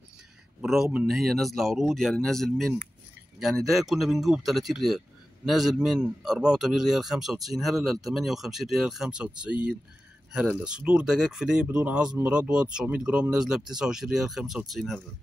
بالرغم إن هي نازلة عروض يعني نازل من يعني ده كنا بنجيبه بتلاتين ريال نازل من أربعة وتمانين ريال خمسة وتسعين هللة لتمانية وخمسين ريال خمسة وتسعين هللة صدور دجاج فيليه بدون عظم رضوى تسعمية جرام نازلة بتسعة وعشرين ريال خمسة وتسعين هللة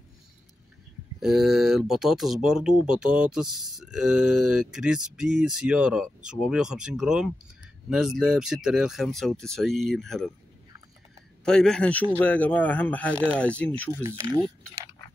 آه البطاطس برضو بطاطس آه كريسبي سيارا سبعمية وخمسين جرام نازلة بستة ريال خمسة وتسعين هللة طيب إحنا نشوف بقى يا جماعة أهم حاجة عايزين نشوف الزيوت.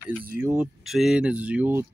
الزيوت فين؟ الزيوت.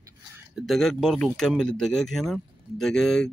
الدجاج برضو نكمل الدجاج هنا. الدجاج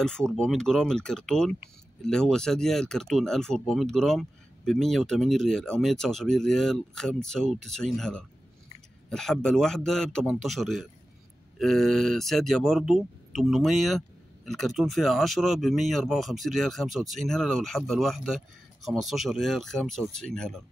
ألف وأربعمية جرام الكرتون. اللي هو سادية الكرتون ألف وأربعمية جرام بمية وتمانين ريال أو مية تسعة وسبعين ريال خمسة وتسعين هللة الحبة الواحدة بتمنتاشر ريال. أه سادية برضو تمنمية الكرتون فيها عشرة بمية أربعة وخمسين ريال خمسة وتسعين هللة والحبة الواحدة خمستاشر ريال خمسة وتسعين هللة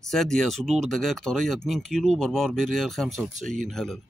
سادية صدور دجاج طرية اتنين كيلو بأربعة وأربعين ريال خمسة وتسعين هللة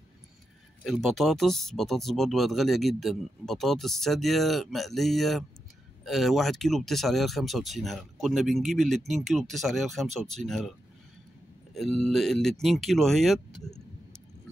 البطاطس بطاطس برضو بقت غالية جدا. بطاطس سادية مقلية آه واحد كيلو بتسعة ريال خمسة وتسعين هللة كنا بنجيب الاتنين كيلو بتسعة ريال خمسة وتسعين هللة الاتنين كيلو اهيت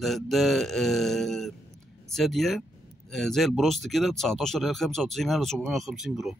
ده آه سادية آه زي البروست كده تسعتاشر ريال خمسة وتسعين هللة سبعمية وخمسين جرام.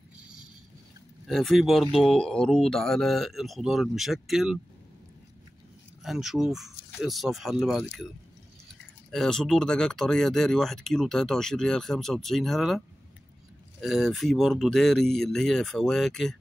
آه في برضو عروض على الخضار المشكل. هنشوف الصفحة اللي بعد كده. آه صدور دجاج طرية داري واحد كيلو تلاتة وعشرين ريال خمسة وتسعين هللة آه في برضو داري اللي هي فواكه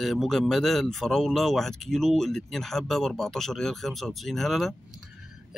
آه مجمدة الفراولة واحد كيلو الاتنين حبة بأربعتاشر ريال خمسة وتسعين هللة.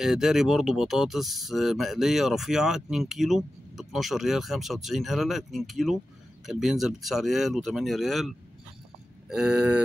داري برضو بطاطس مقلية رفيعة اتنين كيلو باتناشر ريال خمسة وتسعين هللة اتنين كيلو. كان بينزل بتسعة ريال وتمانية ريال.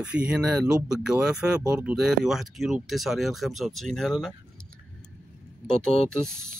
في هنا لب الجوافة برضو داري واحد كيلو بتسعة ريال خمسة وتسعين هللة. بطاطس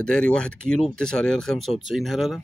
داري واحد كيلو بتسعة ريال خمسة وتسعين هللة.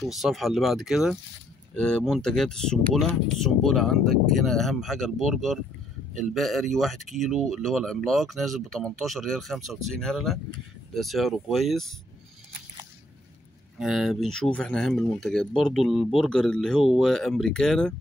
شوف الصفحة اللي بعد كده. منتجات السنبلة. السنبلة عندك هنا أهم حاجة البرجر البقري واحد كيلو اللي هو العملاق نازل بتمنتاشر ريال خمسة وتسعين هللة ده سعره كويس. آه بنشوف إحنا أهم المنتجات. برضو البرجر اللي هو أمريكانا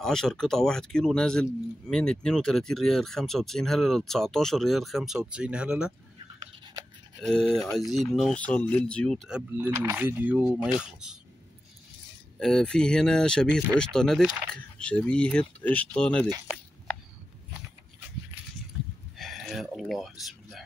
عشر قطع واحد كيلو نازل من اتنين وتلاتين ريال خمسة وتسعين هللة لتسعتاشر ريال خمسة وتسعين هللة آه عايزين نوصل للزيوت قبل الفيديو ما يخلص. آه في هنا شبيهة قشطة ندك شبيهة قشطة ندك يا الله بسم الله.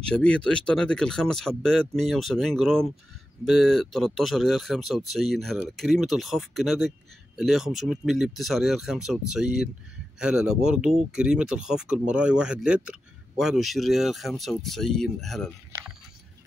شبيهة قشطة ندك الخمس حبات مية وسبعين جرام بتلاتاشر ريال خمسة وتسعين هللة. كريمة الخفق ندك اللي هي خمسمية ملي بتسعة ريال خمسة وتسعين هللة. برضو كريمة الخفق المراعي واحد لتر واحد وعشرين ريال خمسة وتسعين هللة.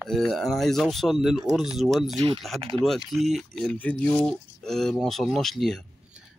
آه أنا عايز أوصل للأرز والزيوت لحد دلوقتي الفيديو آه ما وصلناش ليها.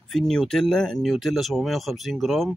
في النوتيلا النوتيلا سبعمية وخمسين جرام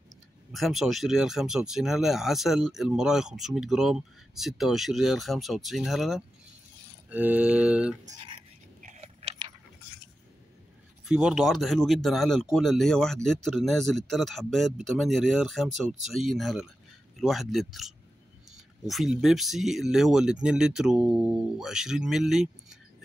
بخمسة وعشرين ريال خمسة وتسعين هللة. عسل المراعي خمسمية جرام ستة وعشرين ريال خمسة وتسعين هللة. آه في برضو عرض حلو جدا على الكولا اللي هي واحد لتر نازل التلات حبات بتمانية ريال خمسة وتسعين هللة. الواحد لتر. وفي البيبسي اللي هو الاتنين لتر وعشرين ملي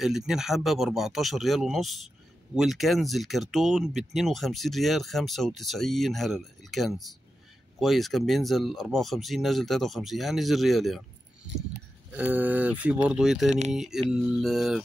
الاتنين حبة بأربعتاشر ريال ونص والكنز الكرتون باتنين وخمسين ريال خمسة وتسعين هللة الكنز. كويس كان بينزل أربعة وخمسين نازل تلاتة وخمسين يعني نزل ريال يعني. آه في برضو إيه تاني؟ ال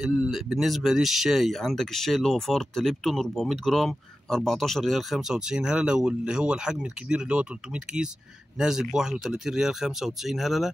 ال بالنسبة للشاي عندك الشاي اللي هو فرط ليبتون 400 جرام 14 ريال 95 هللة واللي هو الحجم الكبير اللي هو 300 كيس نازل ب 31 ريال 95 هللة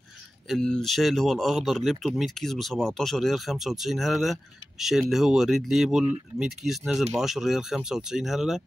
الشاي اللي هو الأخضر ليبتون 100 كيس ب 17 ريال 95 هللة الشاي اللي هو ال Red Label 100 كيس نازل ب 10 ريال 95 هللة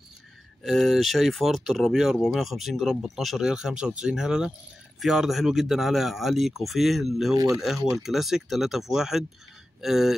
آه شاي فرط الربيع 450 جرام ب 12 ريال 95 هللة في عرض حلو جدا على Ali Café اللي هو القهوة الكلاسيك 3 في 1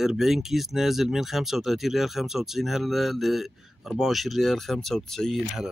أربعين كيس نازل من خمسة وتلاتين ريال خمسة وتسعين. هللة لأربعة وعشرين ريال خمسة وتسعين هللة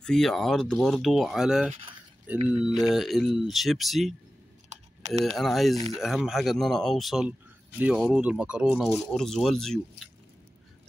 في عرض برضو على ال- الشيبسي. آه، أنا عايز أهم حاجة إن أنا أوصل لعروض المكرونة والأرز والزيوت.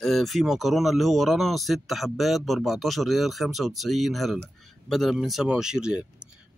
آه، في مكرونة اللي هو رنا ست حبات ب 14 ريال 95 هلله بدلا من 27 ريال.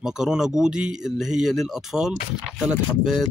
مكرونة جودي اللي هي للأطفال ثلاث حبات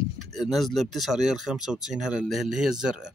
نازلة ب 9 ريال 95 هلله اللي هي الزرقاء.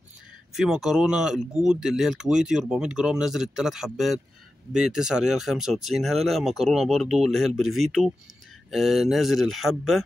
في مكرونة الجود اللي هي الكويتي 400 جرام نزلت ثلاث حبات ب 9 ريال 95 هلله مكرونة برضو اللي هي ال Perfetto آه، نازل الحبة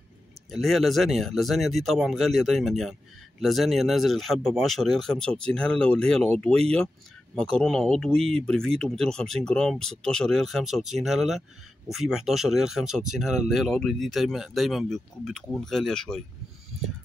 اللي هي لازانيا. لازانيا دي طبعا غالية دايما يعني. لازانيا نازل الحبة ب 10 ريال 95 هلله واللي هي العضوية مكرونة عضوي Perfetto 250 جرام ب 16 ريال 95 هلله وفي ب 11 ريال 95 هلله اللي هي العضوي دي دايما دايما بتكون غالية شوية.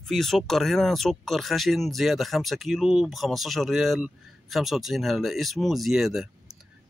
في سكر هنا سكر خشن زيادة 5 كيلو ب 15 ريال 95 هلله اسمه زيادة.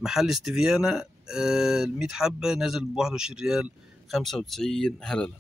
محل استفيانا آه، ال 100 حبة نازل ب 21 ريال 95 هلله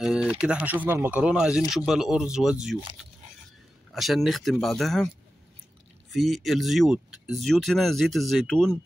آه، كده إحنا شفنا المكرونة. عايزين نشوف بقى الأرز والزيوت. عشان نختم بعدها في الزيوت. الزيوت هنا زيت الزيتون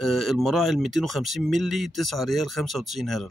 آه، المراعي ال 250 ملي 9 ريال 95 هلله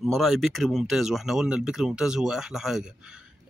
المراعي بكر ممتاز وإحنا قلنا البكر ممتاز هو أحلى حاجة.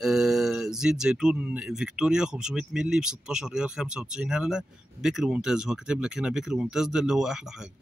آه، زيت زيتون فيكتوريا 500 ملي ب 16 ريال 95 هلله بكر ممتاز. هو كاتب لك هنا بكر ممتاز ده اللي هو أحلى حاجة.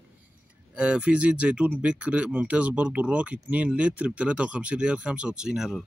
آه، في زيت زيتون بكر ممتاز برضو الراكي 2 لتر ب 53 ريال 95 هلله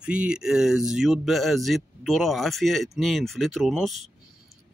في آه، زيوت بقى زيت ذرة عافية 2 في لتر ونص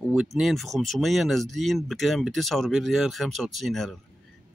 واتنين في 500 نازلين بكام؟ ب 49 ريال 95 هلله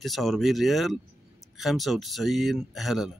49 ريال 95 هللة.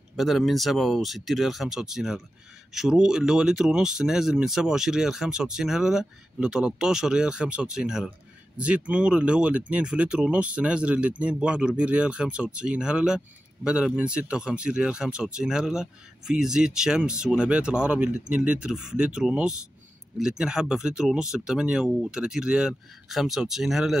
بدلا من 67 ريال 95 هللة. شروق اللي هو لتر ونص نازل من 27 ريال 95 هللة ل 13 ريال 95 هللة. زيت نور اللي هو الاتنين في لتر ونص نازل الاتنين ب 41 ريال 95 هللة. بدلا من 56 ريال 95 هللة. في زيت شمس ونبات العربي الاتنين لتر في لتر ونص. الاتنين حبة في لتر ونص ب 38 ريال 95 هللة.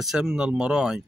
سمنة المراعي.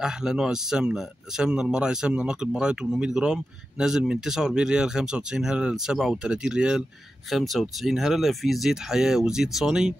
أحلى نوع السمنة. سمنة المراعي سمنة نقل مراعي 800 جرام نازل من 49 ريال 95 هلله ل 37 ريال 95 هلله في زيت حياة وزيت صني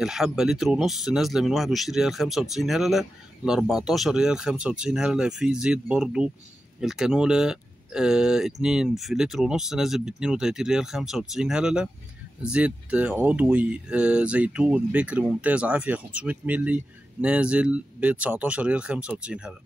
الحبة لتر ونص نازلة من 21 ريال 95 هلله ل 14 ريال 95 هلله في زيت برضو. الكانولا آه في لتر ونص نازل ب 32 ريال 95 هلله زيت عضوي آه، زيتون بكر ممتاز عافية 500 ملي نازل ب 19 ريال 95 هلله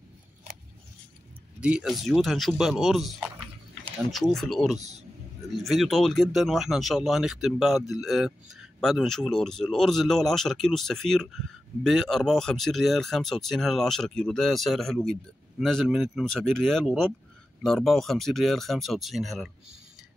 دي الزيوت هنشوف بقى الأرز. هنشوف الأرز. الفيديو طول جدا وإحنا إن شاء الله هنختم بعد ال- بعد ما نشوف الأرز. الأرز اللي هو ال 10 كيلو السفير ب 54 ريال 95 هلله 10 كيلو. ده سعر حلو جدا. نازل من 72 ريال وربع ل 54 ريال 95 هلله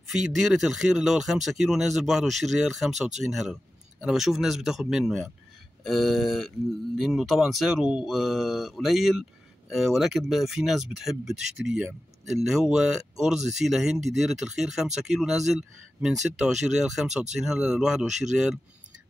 في ديرة الخير اللي هو الخمسة كيلو نازل ب 21 ريال 95 هلله أنا بشوف ناس بتاخد منه يعني. آه لأنه طبعا سعره آه قليل آه ولكن في ناس بتحب تشتريه يعني. اللي هو أرز سيلة هندي ديرة الخير خمسة كيلو نازل من 26 ريال 95 هلله ل 21 ريال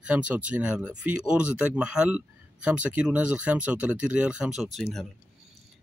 95 هلله في أرز تاج محل خمسة كيلو نازل 35 ريال 95 هلله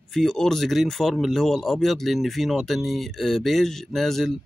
في أرز Green Farm اللي هو الأبيض لأن في نوع تاني بيج نازل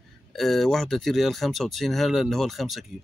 آه، 31 ريال 95 هلله اللي هو الخمسة كيلو.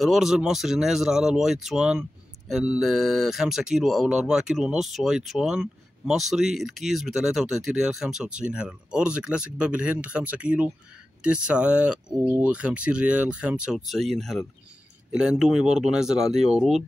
الأرز المصري نازل على ال White Swan الخمسة كيلو أو الأربعة كيلو ونص White Swan مصري الكيس ب 33 ريال 95 هلله أرز كلاسيك باب الهند 5 كيلو 59 ريال 95 هلله الأندومي برضو نازل عليه عروض.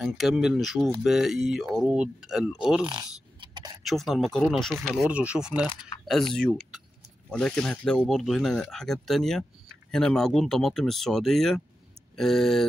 هنكمل نشوف باقي عروض الأرز. شفنا المكرونة وشفنا الأرز وشفنا الزيوت. ولكن هتلاقوا برضو هنا حاجات تانية. هنا معجون طماطم السعودية.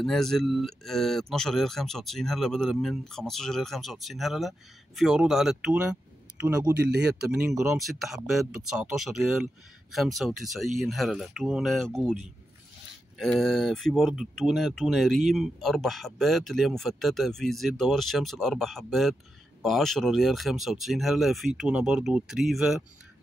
نازل آه 12 ريال 95 هللة بدلا من 15 ريال 95 هللة في عروض على التونة. تونة جودي اللي هي 80 جرام 6 حبات ب 19 ريال 95 هللة تونة جودي. آه في برضو التونة تونة ريم أربع حبات اللي هي مفتتة في زيت دوار الشمس الأربع حبات بعشرة ريال خمسة وتسعين هللة في تونة برضو تريفا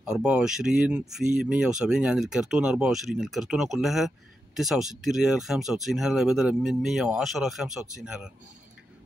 أربعة وعشرين في مية وسبعين يعني الكرتونة أربعة وعشرين. الكرتونة كلها تسعة وستين ريال خمسة وتسعين هللة بدلا من مية وعشرة خمسة وتسعين هللة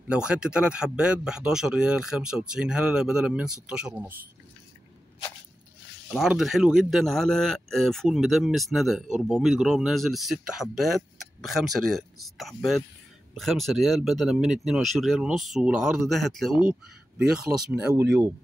لو خدت تلات حبات بحداشر ريال خمسة وتسعين هللة بدلا من ستاشر ونص. العرض الحلو جدا على آه، فول مدمس ندى. 400 جرام نازل ست حبات بخمسة ريال. ست حبات بخمسة ريال بدلا من 22 ريال ونص. والعرض ده هتلاقوه بيخلص من أول يوم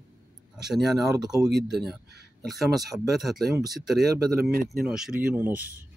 عشان يعني عرض قوي جدا يعني. الخمس حبات هتلاقيهم بستة ريال بدلا من اتنين وعشرين ونص.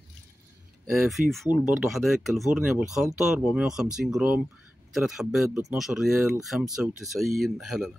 في فول برضو حدائق كاليفورنيا بالخلطة أربعمية وخمسين جرام تلات حبات باتناشر ريال خمسة وتسعين هللة.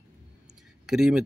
كريمة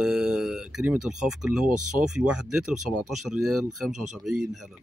آه، كريمة الخفق اللي هو الصافي واحد لتر بسبعتاشر ريال خمسة وسبعين هللة.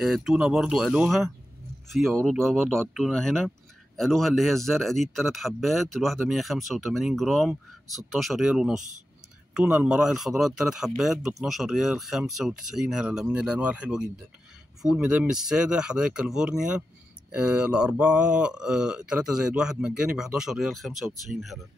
آه، تونة برضو ألوها في عروض برضو على التونة هنا. ألوها اللي هي الزرقاء دي التلات حبات الواحدة مية خمسة وتمانين جرام ستاشر ريال ونص. تونة المراعي الخضراء التلات حبات باتناشر ريال خمسة وتسعين هللة من الأنواع الحلوة جدا. فول مدمس السادة حدائق كاليفورنيا آه الأربعة آه تلاتة زائد واحد مجاني بحداشر ريال خمسة وتسعين هللة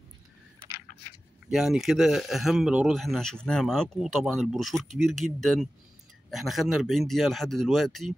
يعني كده أهم العروض إحنا شفناها معاكم. طبعا البروشور كبير جدا. إحنا خدنا 40 دقيقة لحد دلوقتي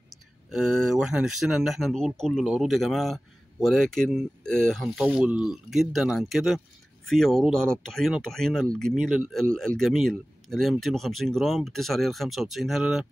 آه، وإحنا نفسنا إن إحنا نقول كل العروض يا جماعة ولكن آه، هنطول جدا عن كده. في عروض على الطحينة طحينة الجميل ال- ال- الجميل اللي هي 250 جرام بتسعة ريال 95 هللة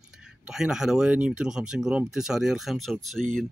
طحينة حلواني 250 جرام بتسعة ريال 95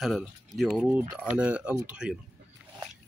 هللة دي عروض على الطحينة.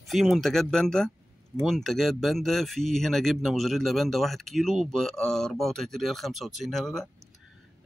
في منتجات باندا منتجات باندا في هنا جبنة موزاريلا باندا واحد كيلو ب 34 ريال 95 هللة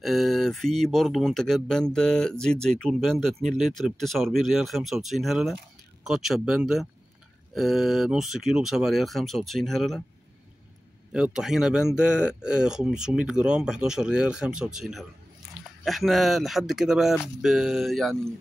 آه، في برضو منتجات باندا زيت زيتون باندا 2 لتر ب 49 ريال 95 هللة كاتشب باندا آه، نص كيلو ب 7 ريال 95 هللة الطحينة باندا آه، 500 جرام ب 11 ريال 95 هللة إحنا لحد كده بقى يعني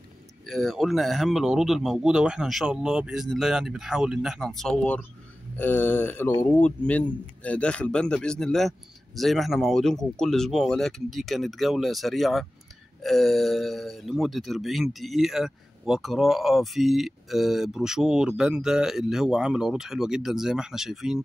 آه، قلنا اهم العروض الموجودة وإحنا ان شاء الله بإذن الله يعني بنحاول إن إحنا نصور آه، العروض من آه، داخل باندا بإذن الله. زي ما إحنا معودينكم كل أسبوع ولكن دي كانت جولة سريعة آه، لمدة 40 دقيقة وقراءة في بروشور باندا اللي هو عامل عروض حلوة جدا زي ما إحنا شايفين.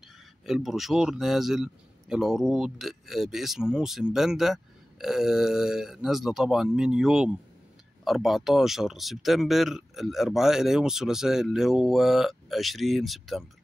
البروشور نازل العروض باسم موسم باندا. آه، نازلة طبعا من يوم 14 سبتمبر الأربعاء إلى يوم الثلاثاء اللي هو 20 سبتمبر.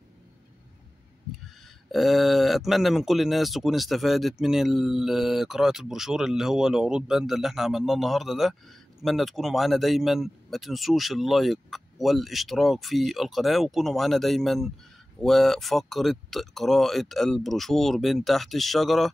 آه، أتمنى من كل الناس تكون استفادت من ال- قراءة البروشور اللي هو العروض باندا اللي إحنا عملناه النهارده ده. أتمنى تكونوا معانا دايما ما تنسوش ال like والاشتراك في القناة وكونوا معانا دايما وفقرة قراءة البروشور من تحت الشجرة.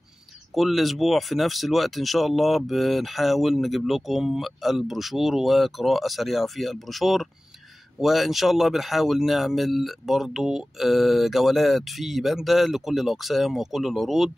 كل أسبوع في نفس الوقت إن شاء الله بنحاول نجيب لكم البروشور وقراءة سريعة في البروشور وإن شاء الله بنحاول نعمل برضو آه، جولات في باندا لكل الأقسام وكل العروض.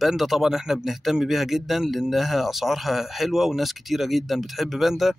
باندا طبعا إحنا بنهتم بيها جدا لأنها أسعارها حلوة وناس كتيرة جدا بتحب باندا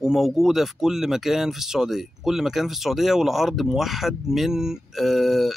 وموجودة في كل مكان في السعودية. كل مكان في السعودية والعرض موحد من آه،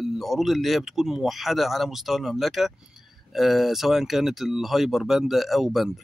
العروض اللي هي بتكون موحدة على مستوى المملكة. آه، سواء كانت الهايبر باندا أو باندا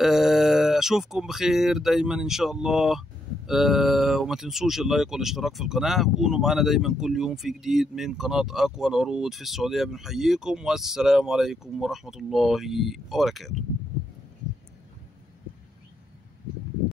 آه، أشوفكم بخير دايما إن شاء الله. آه، وما تنسوش اللايك والاشتراك في القناة. كونوا معنا دايما كل يوم في جديد من قناة أقوى العروض في السعودية. بنحييكم والسلام عليكم ورحمة الله وبركاته.